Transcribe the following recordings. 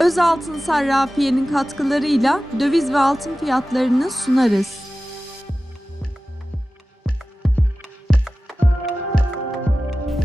Özaltın Sarrafiye'nin katkılarıyla döviz ve altın fiyatlarını sunarız. Cık.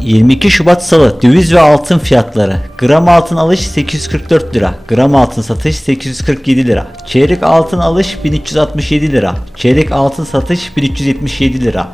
22 Şubat Salı döviz ve altın fiyatları gram altın alış 844 lira gram altın satış 847 lira çeyrek altın alış 1367 lira çeyrek altın satış 1377 lira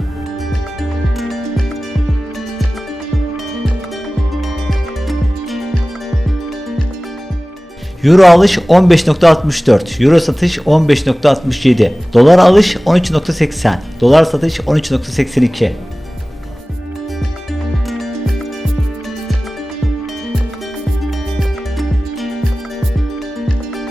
Euro alış 15.64, Euro satış 15.67, Dolar alış 13.80, Dolar satış 13.82.